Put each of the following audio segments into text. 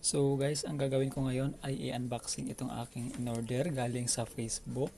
So guys, ang gagawin ko ngayon ay i-unboxing itong aking in-order galing sa Facebook.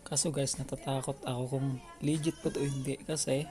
Kaso guys, natatakot ako kung legit po to hindi kasi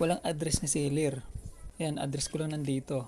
walang address ni seller. Yan, address ko lang nandito.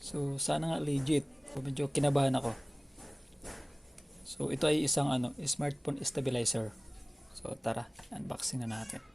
So sana nga legit. So, medyo kinabahan ako. So ito ay isang ano, smartphone stabilizer. So tara, unboxing na natin.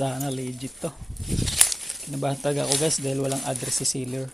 Sana legit to. Kinabahan talaga ako guys dahil walang address si seller.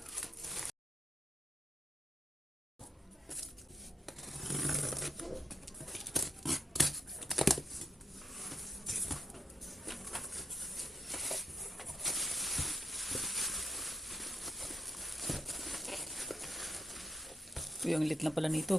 Uy, ang lit lang pala nito.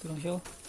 Ito lang siya. oh.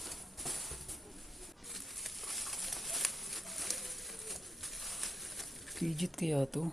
Legit kaya to?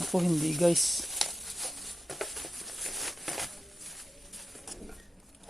Naku, hindi guys.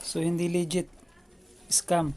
So, hindi legit. Scam.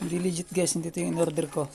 Hindi legit guys. Hindi ito yung in-order ko.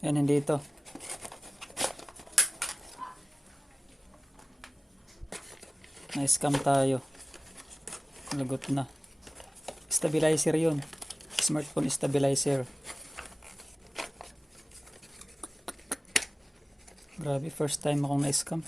Yan, hindi ito. Na-scam tayo. Lagot na. Stabilizer yun. Smartphone stabilizer. Grabe, first time akong na-scam.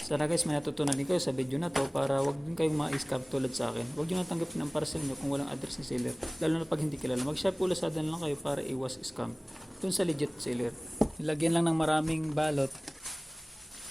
Sana guys, may natutunan din kayo sa video na to para wag din kayong ma-scam tulad sa akin. Huwag nyo natanggapin ang parcel nyo kung walang address ni seller. Lalo na pag hindi kilala. Mag-shop o Lazada na lang kayo para iwas scam. Dun sa legit seller. Nilagyan lang ng maraming balot.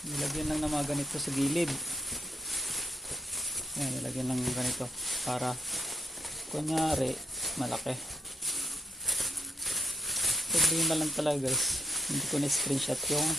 Nilagyan lang ng mga ganito sa gilid. Ayan, nilagyan lang ng ganito para kunyari malaki. Problema lang talaga guys. Hindi ko na-screenshot yung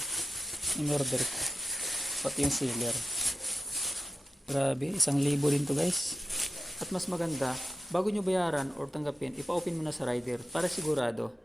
in-order ko. Pati yung seller. Grabe, isang libo din to guys. At mas maganda, bago nyo bayaran or tanggapin, ipa-open mo na sa rider para sigurado.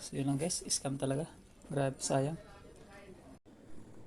So yun lang guys, scam talaga. Grabe, sayang.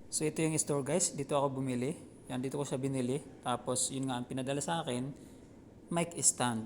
So ito yung store guys, dito ako bumili. Yan, dito ko siya binili. Tapos yun nga ang pinadala sa akin, mic stand.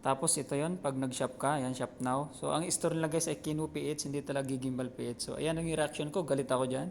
Tapos ito yon pag nag-shop ka, yan shop now. So ang store nila guys ay Kinu PH, hindi talaga Gimbal PH. So ayan ang reaction ko, galit ako dyan.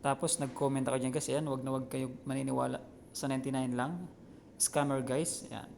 Tapos nag-comment ako dyan guys, ayan, wag na wag kayo maniniwala sa 99 lang. Scammer guys, ayan.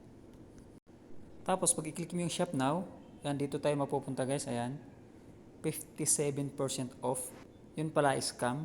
Tapos pag i-click mo yung shop now, yan dito tayo mapupunta guys, ayan. 57% off. Yun pala scam.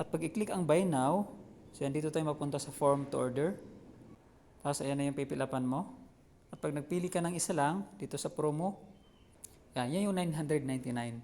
At pag i-click ang buy now, so yan dito tayo mapunta sa form to order. Tapos ayan na yung pipilapan mo. At pag nagpili ka ng isa lang, dito sa promo, yan, yan yung 999.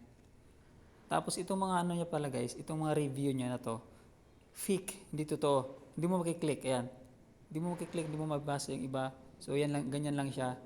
Tapos itong mga ano niya pala guys, itong mga review niya na to, fake, hindi totoo. Hindi mo makiklik, ayan. Hindi mo makiklik, hindi mo magbasa yung iba. So yan lang, ganyan lang siya.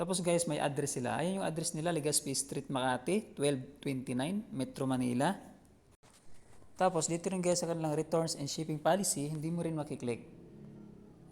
Tapos guys, may address sila. Ayan yung address nila, Legazpi Street, Makati, 1229, Metro Manila. Tapos dito rin guys sa kanilang returns and shipping policy, hindi mo rin makiklik.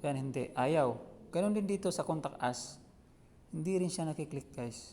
Yan, hindi. Ayaw. Ganon din dito sa contact us. Hindi rin siya nakiklik guys.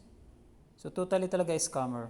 So totally talaga scammer.